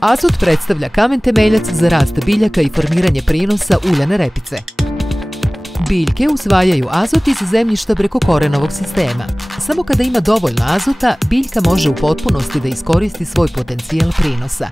Azot predstavlja kamen temeljac za rast biljaka i formiranje prinosa uljane repice. Biljke usvajaju azot iz zemljišta preko korenovog sistema. Samo kada ima dovoljno azota, biljka može u potpunosti da iskoristi svoj potencijal prinosa.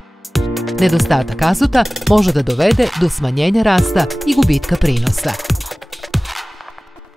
Nedostatak azota može da dovede do smanjenja rasta i gubitka prinosa.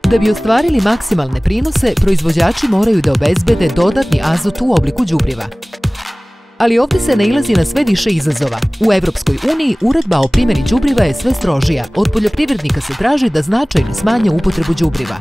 Da bi ostvarili maksimalne prinose, proizvođači moraju da obezbede dodatni azot u obliku đubriva. Ali ovdje se nailazi na sve više izazova. U Evropskoj uniji uredba o primjeni đubriva je sve strožija. Od poljoprivrednika se traži da značajno smanje upotrebu đubriva.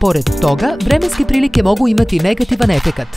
Pored toga, vremenske prilike mogu imati negativan efekat.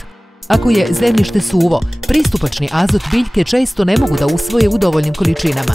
Ako je zemljište suvo, pristupačni azot biljke često ne mogu da usvoje u dovoljnim količinama.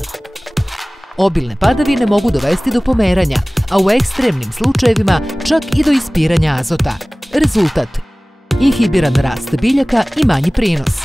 Obilne padavine mogu dovesti do pomeranja, a u ekstremnim slučajevima čak i do ispiranja azota. Rezultat inhibiran rast biljaka i manji prinos.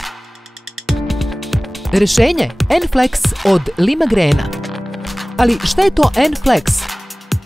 Rešenje Enflex od Limagrena. Ali šta je to Enflex?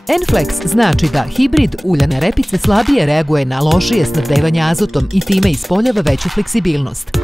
Enflex znači da hibrid uljane repice slabije reaguje na lošije snabdevanje azotom i time ispoljava veću fleksibilnost.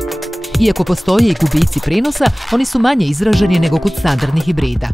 Iako postoje i gubici prinosa, oni su manje izraženi nego kod standardnih hibrida.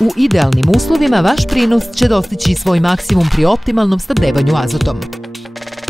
U idealnim uslovima vaš prinos će dostići svoj maksimum pri optimalnom snabdevanju azotom.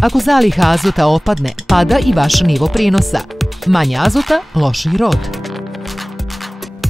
Ako zaliha azota opadne, pada i vaš nivo prinosa. Manje azota, lošiji rod.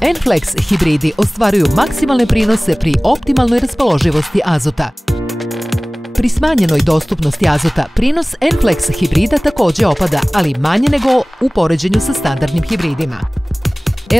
Enflex hibridi ostvaruju maksimalne prinose pri optimalnoj raspoloživosti azota. Pri smanjenoj dostupnosti azota, prinos Enflex hibrida također opada, ali manje nego u poređenju sa standardnim hibridima.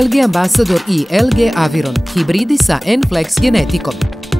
LG Ambassador i LG Aviron, hibridi sa Enflex genetikom.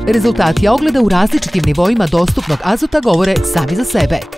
Rezultati ogleda u različitim nivoima dostupnog azota govore sami za sebe.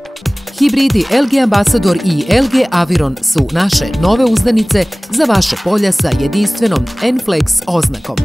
Hibridi LG Ambassador i LG Aviron su naše nove uzdanice za vaše polja sa jedinstvenom Enflex oznakom.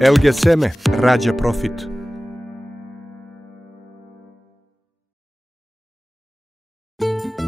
LG Seme rađa profit.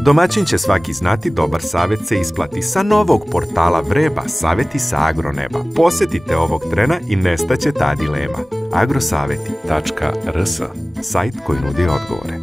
Domaćin će svaki znati dobar savjet se isplati sa novog portala Vreba Savjeti sa Agroneba. Posjetite ovog trena i nestaće ta dilema. agrosaveti.rs Sajt koji nudi odgovore.